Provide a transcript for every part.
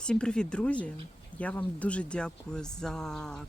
Всім привіт, друзі! Я вам дуже дякую за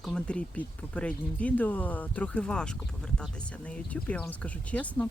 коментарі під попереднім відео. Трохи важко повертатися на YouTube, я вам скажу чесно.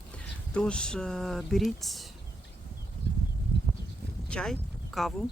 Тож е, беріть чай, каву.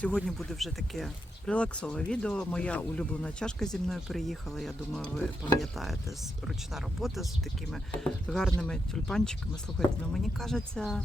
Сьогодні буде вже таке релаксове відео. Моя улюблена чашка зі мною приїхала. Я думаю, ви пам'ятаєте ручна робота з такими гарними тюльпанчиками. Слухайте, ну мені кажеться,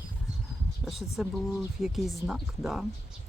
що це був якийсь знак, да?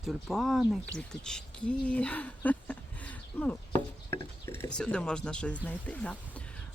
тюльпани, квіточки. ну, всюди можна щось знайти, да?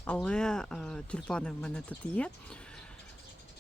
але е, тюльпани в мене тут є.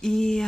І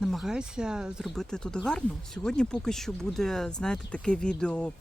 намагаюся зробити тут гарно. Сьогодні поки що буде, знаєте, таке відео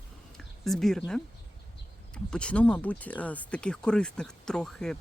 збірне. Почну, мабуть, е, з таких корисних трохи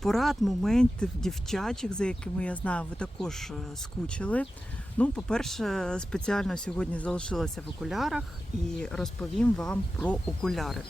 порад, моментів дівчачих, за якими я знаю, ви також е, скучили. Ну, по-перше, спеціально сьогодні залишилася в окулярах і розповім вам про окуляри.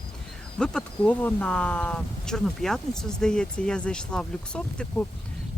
Випадково на Чорну п'ятницю, здається, я зайшла в люксоптику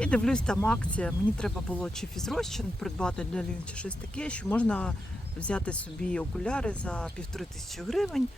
і дивлюсь, там акція. Мені треба було чи фізрозчин придбати для лін, чи щось таке, що можна взяти собі окуляри за півтори тисячі гривень.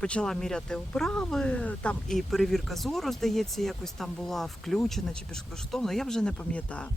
Почала міряти оправи, там і перевірка зору, здається, якось там була включена чи безкоштовно, я вже не пам'ятаю.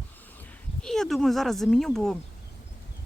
І я думаю, зараз заміню, бо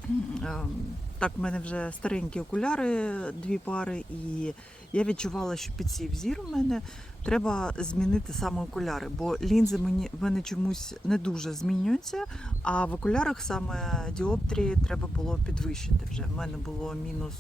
ем, так, в мене вже старенькі окуляри, дві пари, і я відчувала, що під підсів зір у мене. Треба змінити саме окуляри, бо лінзи мені в мене чомусь не дуже змінюються. А в окулярах саме діоптрії треба було підвищити вже. В мене було мінус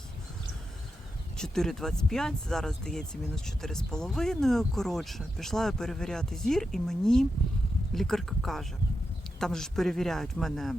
4,25, зараз здається мінус 4,5. Коротше, пішла я перевіряти зір, і мені лікарка каже: там же ж перевіряють в мене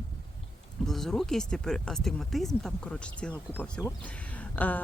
близорукість, астигматизм, там коротше ціла купа всього. Е,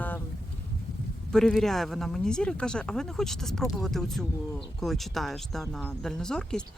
перевіряє вона мені зір і каже: а ви не хочете спробувати оцю, коли читаєш да, на дальнозоркість?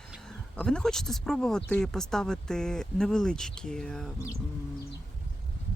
А ви не хочете спробувати поставити невеличкі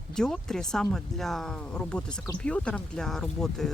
діоптрії саме для роботи за комп'ютером, для роботи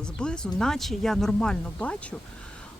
зблизу, наче я нормально бачу,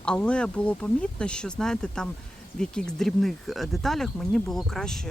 але було помітно, що знаєте, там в якихось дрібних е, деталях мені було краще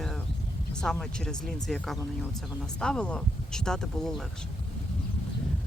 саме через лінзи, яка на нього це вона ставила, читати було легше.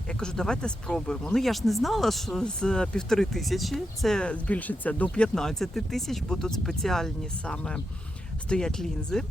Я кажу, давайте спробуємо. Ну я ж не знала, що з півтори тисячі це збільшиться до 15 тисяч, бо тут спеціальні саме стоять лінзи.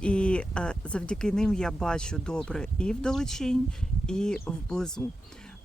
І е, завдяки ним я бачу добре і вдалечінь, і вблизу.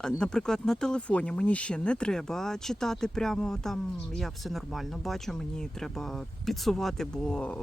Наприклад, на телефоні мені ще не треба читати прямо там, я все нормально бачу, мені треба підсувати, бо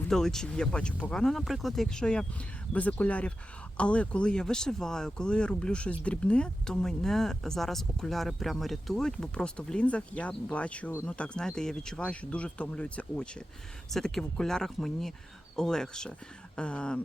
вдалечінь я бачу погано, наприклад, якщо я без окулярів. Але коли я вишиваю, коли я роблю щось дрібне, то мене зараз окуляри прямо рятують, бо просто в лінзах я бачу, ну так знаєте, я відчуваю, що дуже втомлюються очі. Все-таки в окулярах мені легше. Е,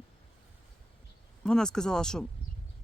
Вона сказала, що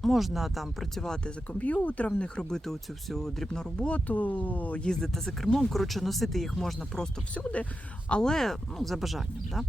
можна там працювати за комп'ютером, в них робити оцю всю дрібну роботу, їздити за кермом. Коротше, носити їх можна просто всюди, але ну, за бажанням. Да?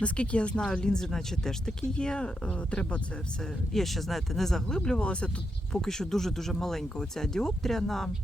Наскільки я знаю, лінзи, наче теж такі є. Е, Треба це все. Я ще, знаєте, не заглиблювалася. Тут поки що дуже-дуже маленька оця діоптрія на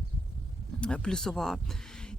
е, плюсова.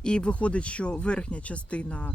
І виходить, що верхня частина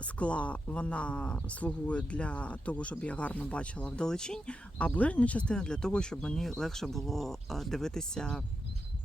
скла вона слугує для того, щоб я гарно бачила вдалечінь, а ближня частина для того, щоб мені легше було е, дивитися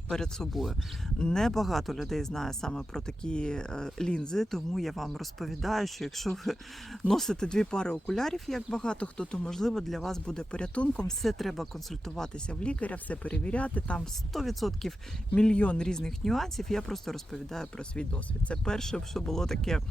перед собою. Небагато людей знає саме про такі е, лінзи, тому я вам розповідаю, що якщо ви носите дві пари окулярів, як багато хто, то можливо для вас буде порятунком. Все треба консультуватися в лікаря, все перевіряти. Там 100% мільйон різних нюансів. Я просто розповідаю про свій досвід. Це перше, що було таке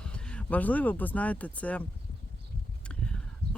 важливе, бо знаєте, це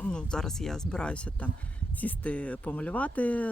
ну, зараз я збираюся там сісти, помалювати,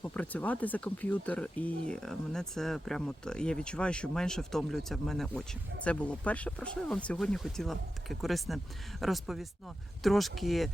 попрацювати за комп'ютер, і мене це прямо я відчуваю, що менше втомлюються в мене очі. Це було перше, про що я вам сьогодні хотіла таке корисне розповісти. Ну, Трошки е,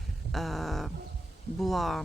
була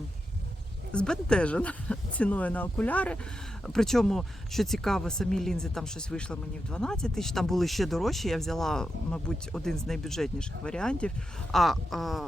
збентежена ціною на окуляри. Причому, що цікаво, самі лінзи там щось вийшло мені в 12 тисяч, там були ще дорожчі. Я взяла, мабуть, один з найбюджетніших варіантів. А, а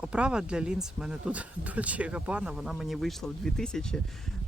оправа для лінз в мене тут Dolce Gabbana, вона мені вийшла в 2000.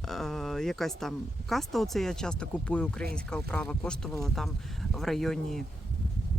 Е, якась там каста, оце я часто купую, українська оправа, коштувала там в районі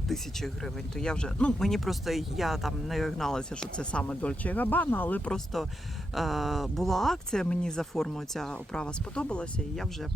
тисячі гривень, то я вже ну мені просто я там не гналася, що це саме Дольче Габана, але просто е, була акція, мені за форму ця оправа сподобалася, і я вже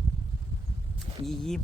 її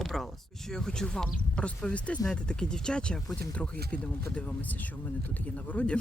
обрала. Що я хочу вам розповісти, знаєте, таке дівчаче, а потім трохи підемо подивимося, що в мене тут є на вороді.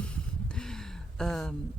Ем,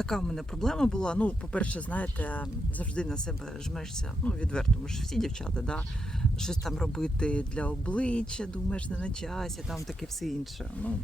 Така в мене проблема була. Ну, по-перше, знаєте, завжди на себе жмешся. Ну, відверто, ми ж всі дівчата, да? щось там робити для обличчя, думаєш, не на часі, там таке все інше. Ну,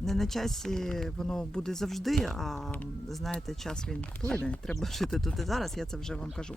не, на часі воно буде завжди, а знаєте, час він плине. Треба жити тут і зараз, я це вже вам кажу.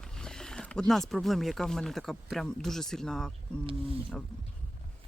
Одна з проблем, яка в мене така прям дуже сильно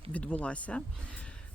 відбулася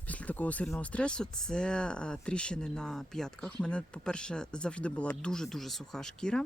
після такого сильного стресу, це е, тріщини на п'ятках. У мене, по-перше, завжди була дуже-дуже суха шкіра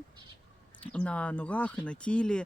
на ногах і на тілі.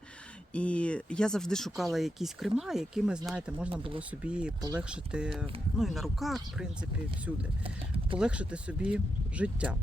І я завжди шукала якісь крема, якими, знаєте, можна було собі полегшити, ну і на руках, в принципі, всюди, полегшити собі життя.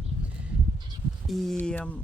І ем,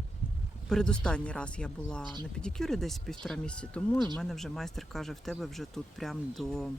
передостанній раз я була на педикюрі десь півтора місяці тому, і в мене вже майстер каже, в тебе вже тут прям до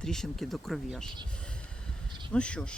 тріщинки до крові аж. Ну що ж,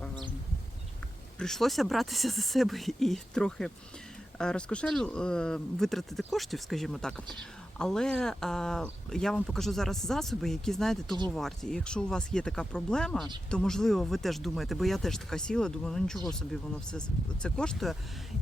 е, прийшлося братися за себе і трохи е, розкошелю е, витратити коштів, скажімо так. Але е, я вам покажу зараз засоби, які знаєте того варті. І якщо у вас є така проблема, то можливо ви теж думаєте, бо я теж така сіла, думаю, ну нічого собі воно все це коштує.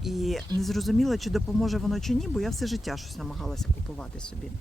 І не зрозуміла, чи допоможе воно чи ні, бо я все життя щось намагалася купувати собі.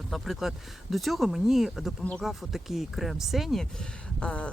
От, наприклад, до цього мені допомагав отакий крем Сені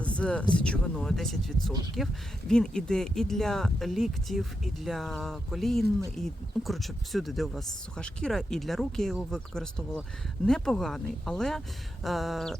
з сечовиною 10%. Він іде і для ліктів, і для колін, і ну коротше, всюди, де у вас суха шкіра, і для рук я його використовувала. Непоганий, але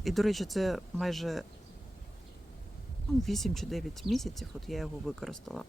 і до речі, це майже. Ну, 8 чи 9 місяців от я його використала.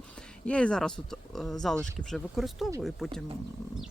Я і зараз от е, залишки вже використовую, потім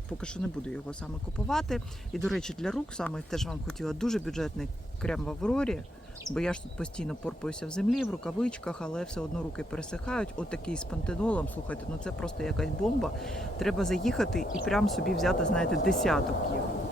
поки що не буду його саме купувати. І, до речі, для рук саме теж вам хотіла дуже бюджетний крем в Аврорі, бо я ж тут постійно порпаюся в землі, в рукавичках, але все одно руки пересихають. От з пантенолом, слухайте, ну це просто якась бомба. Треба заїхати і прям собі взяти, знаєте, десяток їх.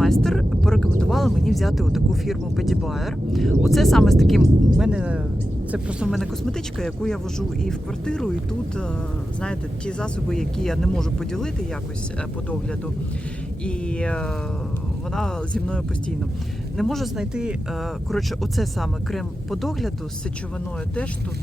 Майстер порекомендувала мені взяти отаку фірму Pedibuyer. Оце саме з таким. в мене це просто в мене косметичка, яку я вожу і в квартиру, і тут, е, знаєте, ті засоби, які я не можу поділити якось е, по догляду. І е, вона зі мною постійно. Не можу знайти. Коротше, оце саме крем по догляду з сечовиною теж тут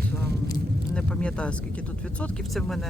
не пам'ятаю скільки тут відсотків. Це в мене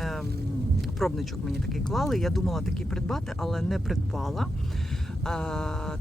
пробничок мені такий клали. Я думала такий придбати, але не придбала.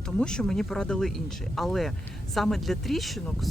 Тому що мені порадили інший. Але саме для тріщинок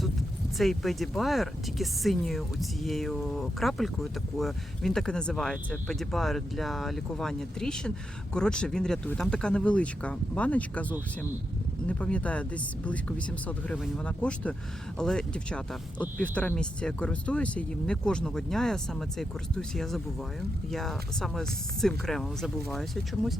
цей Bayer, тільки з синьою цією крапелькою такою, він так і називається Bayer для лікування тріщин. Коротше, він рятує. Там така невеличка баночка зовсім. Не пам'ятаю, десь близько 800 гривень вона коштує. Але дівчата, от півтора місяця я користуюся їм. Не кожного дня я саме цей користуюся, я забуваю. Я саме з цим кремом забуваюся чомусь.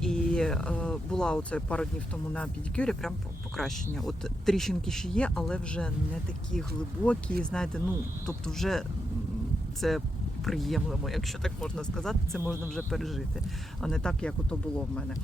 І е, була оце пару днів тому на педикюрі, прям по- покращення. От тріщинки ще є, але вже не такі глибокі. Знаєте, ну тобто, вже це приємлемо, якщо так можна сказати, це можна вже пережити, а не так, як ото було в мене.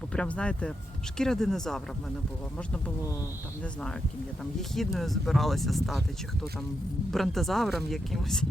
Бо прям знаєте, шкіра динозавра в мене була. Можна було там не знаю, ким я там єхідною збиралася стати, чи хто там бронтозавром якимось.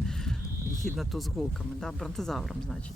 Єхідна то з голками, да? бронтозавром, значить.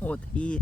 От і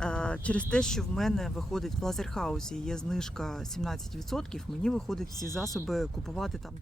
е, через те, що в мене виходить в лазерхаусі є знижка 17%, мені виходить всі засоби купувати там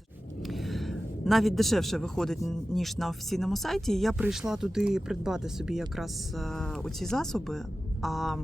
навіть дешевше виходить ніж на офіційному сайті. Я прийшла туди придбати собі якраз е, оці засоби. А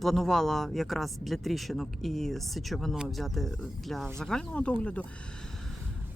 планувала якраз для тріщинок і з сечовиною взяти для загального догляду.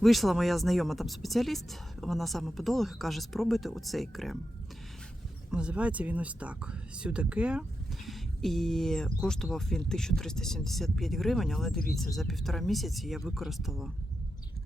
Вийшла моя знайома там спеціаліст, вона саме подолог і каже: спробуйте оцей крем. Називається він ось так: Сюдаке. І коштував він 1375 гривень, але дивіться, за півтора місяці я використала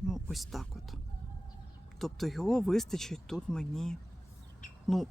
ну, ось так от. Тобто його вистачить тут мені. Ну,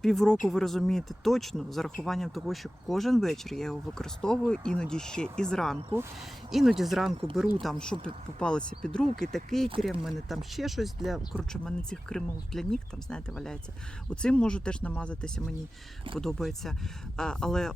півроку ви розумієте точно, з урахуванням того, що кожен вечір я його використовую, іноді ще і зранку. Іноді зранку беру там, що попалося під руки, такий крем, в мене там ще щось для коротше, в мене цих кремів для ніг там, знаєте, валяється. Оцим можу теж намазатися, мені подобається. Але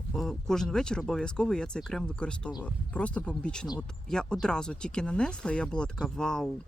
кожен вечір обов'язково я цей крем використовую. Просто бомбічно. От я одразу тільки нанесла, я була така вау.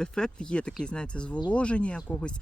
Ефект є такий, знаєте, зволоження якогось.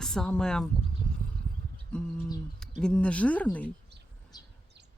Саме він не жирний.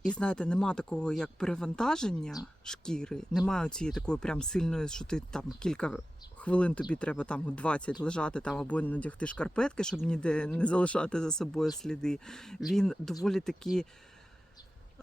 І знаєте, нема такого як перевантаження шкіри, немає цієї такої прям сильної, що ти там кілька хвилин тобі треба там 20 лежати там або надягти шкарпетки, щоб ніде не залишати за собою сліди. Він доволі таки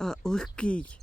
е, легкий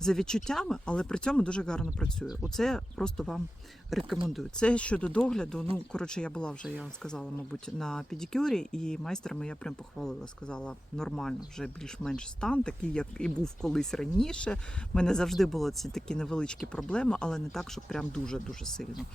за відчуттями, але при цьому дуже гарно працює. Оце просто вам рекомендую. Це щодо догляду. Ну, коротше, я була вже, я вам сказала, мабуть, на педикюрі, і майстерами я прям похвалила, сказала, нормально, вже більш-менш стан, такий, як і був колись раніше. У мене завжди були ці такі невеличкі проблеми, але не так, щоб прям дуже-дуже сильно.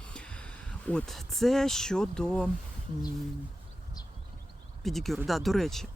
От, це щодо м, педикюру. Да, до речі,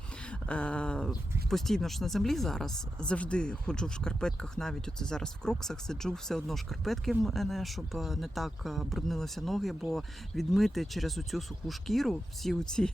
е, постійно ж на землі зараз завжди ходжу в шкарпетках, навіть оце зараз в кроксах сиджу, все одно шкарпетки в мене, щоб е, не так е, бруднилися ноги, бо відмити через оцю суху шкіру всі оці.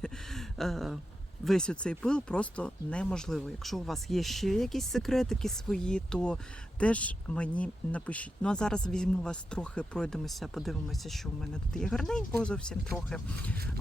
Весь оцей пил просто неможливо. Якщо у вас є ще якісь секретики свої, то теж мені напишіть. Ну а зараз візьму вас трохи, пройдемося, подивимося, що в мене тут є гарненько, зовсім трохи.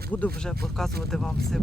Буду вже показувати вам все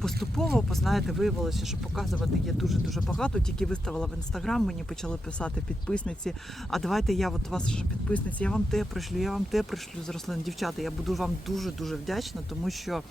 поступово. Познаєте, виявилося, що показувати є дуже дуже багато. Тільки виставила в інстаграм, мені почали писати підписниці. А давайте я от вас ж підписниці, я вам те пришлю, я вам те пришлю з рослин. Дівчата, я буду вам дуже дуже вдячна, тому що.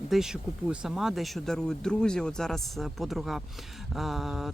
Дещо купую сама, дещо дарують друзі. От зараз е, подруга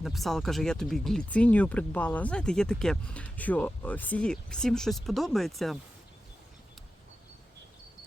написала, каже, я тобі гліцинію придбала. Знаєте, є таке, що е, всі, всім щось подобається,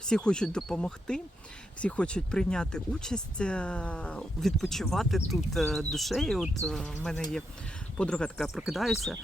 всі хочуть допомогти, всі хочуть прийняти участь, е, відпочивати тут е, душею. От е, в мене є подруга така, прокидаюся е,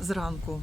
зранку,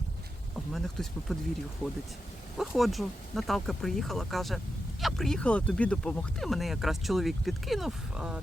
а в мене хтось по подвір'ю ходить. Виходжу, Наталка приїхала, каже: Я приїхала тобі допомогти. Мене якраз чоловік підкинув.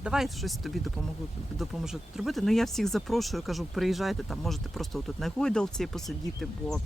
Давай щось тобі допомогу допоможу тут робити. Ну я всіх запрошую, кажу, приїжджайте там, можете просто тут на гойдалці посидіти, бо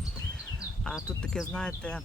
а, тут таке, знаєте,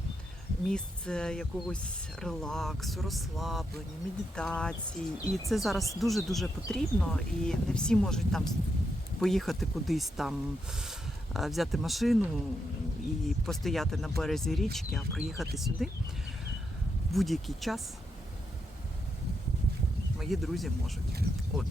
місце якогось релаксу, розслаблення, медитації. І це зараз дуже дуже потрібно. І не всі можуть там поїхати кудись там. Взяти машину і постояти на березі річки, а приїхати сюди будь-який час мої друзі можуть. От.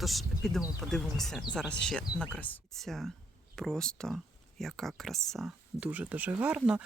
Тож підемо подивимося зараз ще на красу. Ця просто яка краса. Дуже-дуже гарно.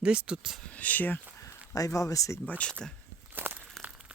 Десь тут ще айва висить, бачите?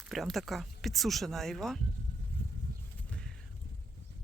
Прям така підсушена айва,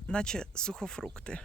наче сухофрукти.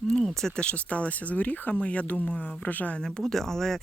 Ну, це те, що сталося з горіхами. Я думаю, врожаю не буде, але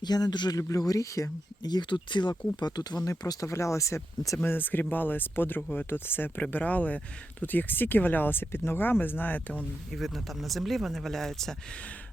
я не дуже люблю горіхи. Їх тут ціла купа, тут вони просто валялися. Це ми згрібали з подругою, тут все прибирали. Тут їх стільки валялося під ногами, знаєте, он, і видно, там на землі вони валяються.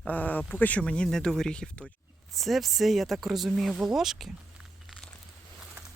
Е, поки що мені не до горіхів точно. Це все, я так розумію, волошки.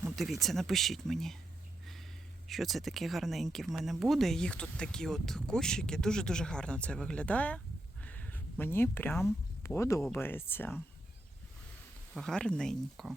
От дивіться, напишіть мені що це таке гарненьке в мене буде. Їх тут такі от кущики. Дуже-дуже гарно це виглядає. Мені прям подобається. Гарненько.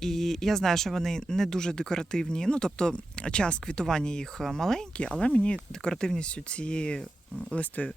І я знаю, що вони не дуже декоративні. Ну, тобто, час квітування їх маленький, але мені декоративність цієї листи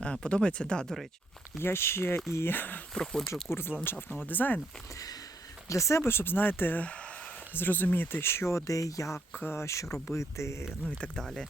е, подобається. Да, до речі. Я ще і проходжу курс ландшафтного дизайну для себе, щоб, знаєте, зрозуміти, що, де, як, е, що робити, ну і так далі.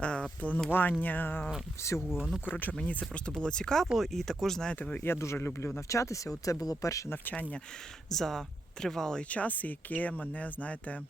Е, Планування всього. Ну, коротше, мені це просто було цікаво. І також, знаєте, я дуже люблю навчатися. Це було перше навчання за тривалий час, яке мене, знаєте,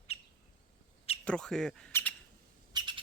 трохи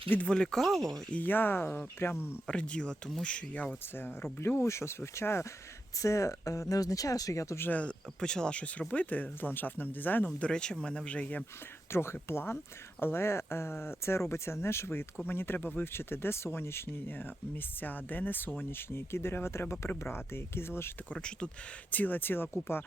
відволікало, і я прям раділа, тому що я оце роблю, щось вивчаю. Це е, не означає, що я тут вже почала щось робити з ландшафтним дизайном. До речі, в мене вже є трохи план, але е, це робиться не швидко. Мені треба вивчити, де сонячні е, місця, де не сонячні, які дерева треба прибрати, які залишити. Коротше, тут ціла ціла купа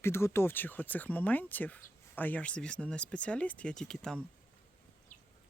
підготовчих оцих моментів. А я ж, звісно, не спеціаліст, я тільки там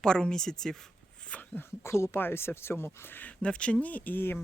пару місяців колупаюся в цьому навчанні і.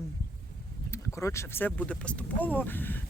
Коротше, все буде поступово,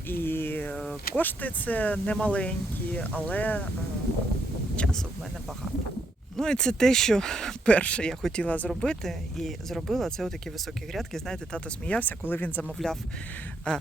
і е, кошти це немаленькі, але е, часу в мене багато. Ну і це те, що перше я хотіла зробити, і зробила це отакі високі грядки. Знаєте, тато сміявся, коли він замовляв е,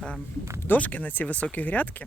дошки на ці високі грядки.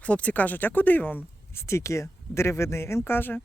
Хлопці кажуть, а куди вам стільки деревини? Він каже,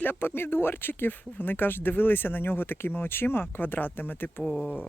для помідорчиків. Вони кажуть, дивилися на нього такими очима квадратними, типу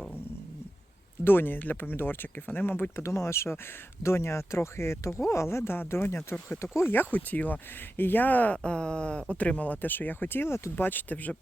доні для помідорчиків. Вони, мабуть, подумали, що доня трохи того, але да, доня трохи того. Я хотіла. І я е, отримала те, що я хотіла. Тут, бачите, вже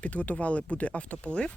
підготували буде автополив.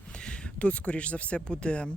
Тут, скоріш за все, буде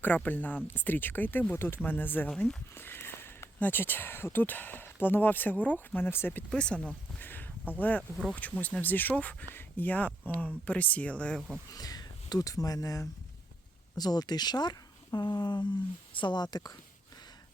крапельна стрічка йти, бо тут в мене зелень. Значить, тут планувався горох, в мене все підписано, але горох чомусь не взійшов, я е, пересіяла його. Тут в мене золотий шар, ем, салатик.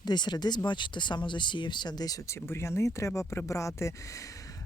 Десь редис, бачите, самозасіявся, десь оці бур'яни треба прибрати.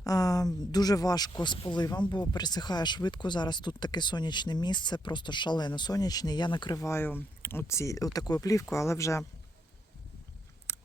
Ем, Дуже важко з поливом, бо пересихає швидко. Зараз тут таке сонячне місце, просто шалено сонячне. Я накриваю оці, такою плівкою, але вже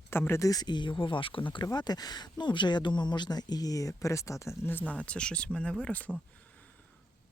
там редис і його важко накривати. Ну, вже, я думаю, можна і перестати. Не знаю, це щось в мене виросло.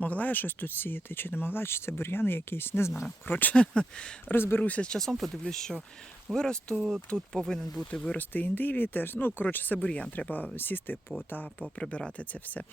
Могла я щось тут сіяти, чи не могла, чи це бур'ян якийсь, не знаю. Коротше, розберуся з часом, подивлюсь, що виросту. Тут повинен бути вирости індивій теж. Ну, коротше, це бур'ян, треба сісти по, та поприбирати це все.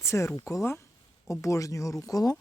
Це рукола, обожнюю руколу.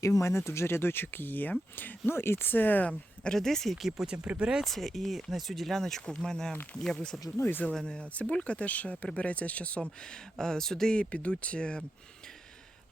І в мене тут вже рядочок є. Ну і це редис, який потім прибереться, і на цю діляночку в мене я висаджу. Ну і зелена цибулька теж прибереться з часом. Е, Сюди підуть е,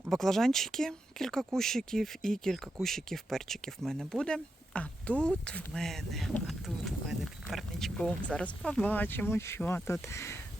баклажанчики, кілька кущиків, і кілька кущиків перчиків в мене буде. А тут в мене, а тут в мене під парничком. Зараз побачимо, що тут.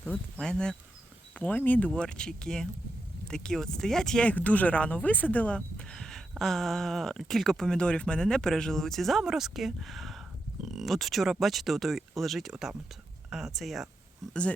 Тут в мене помідорчики. Такі от стоять. Я їх дуже рано висадила. Кілька помідорів в мене не пережили у ці заморозки. От вчора, бачите, отой лежить отам. От. Це я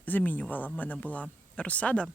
замінювала. В мене була розсада,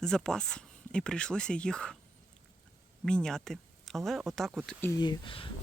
запас, і прийшлося їх міняти. Але отак от і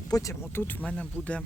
потім отут в мене буде,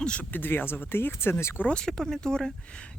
ну, щоб підв'язувати їх, це низькорослі помідори.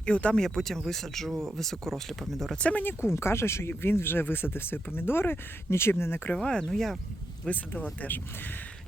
І отам я потім висаджу високорослі помідори. Це мені кум каже, що він вже висадив свої помідори, нічим не накриває, ну я висадила теж.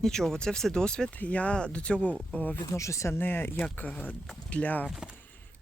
Нічого, це все досвід. Я до цього відношуся не як е, для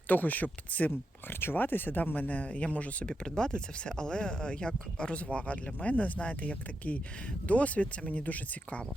того, щоб цим харчуватися. Да, в мене я можу собі придбати це все, але е, як розвага для мене, знаєте, як такий досвід, це мені дуже цікаво.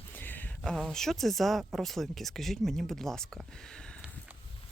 Е, Що це за рослинки? Скажіть мені, будь ласка.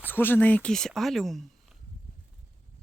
Схоже на якийсь аліум?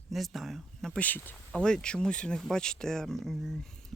Не знаю, напишіть. Але чомусь у них, бачите,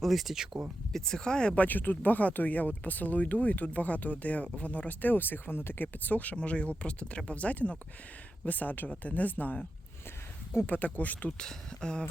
листячко підсихає. Бачу, тут багато, я от по селу йду, і тут багато де воно росте, у всіх воно таке підсохше. Може його просто треба в затінок висаджувати, не знаю. Купа також тут е,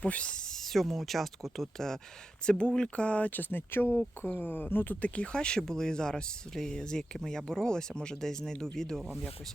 по всьому участку тут е, цибулька, чесничок. е, Ну тут такі хащі були і зараз, з якими я боролася. Може, десь знайду відео, вам якось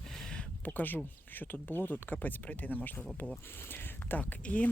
покажу, що тут було. Тут капець пройти неможливо було. Так, і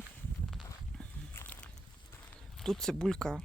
тут цибулька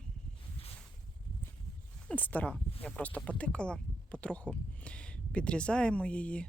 стара. Я просто потикала, потроху підрізаємо її.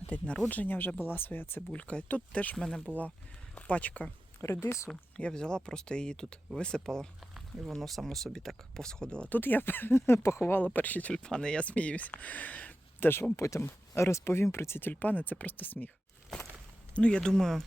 На день народження вже була своя цибулька. І тут теж в мене була пачка редису. Я взяла, просто її тут висипала, і воно само собі так повсходило. Тут я поховала перші тюльпани, я сміюся. Теж вам потім розповім про ці тюльпани, це просто сміх. Ну, я думаю,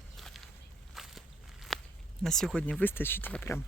на сьогодні вистачить. Я прям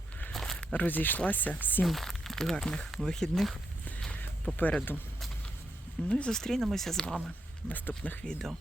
розійшлася. Сім гарних вихідних попереду. Ну і зустрінемося з вами наступних відео.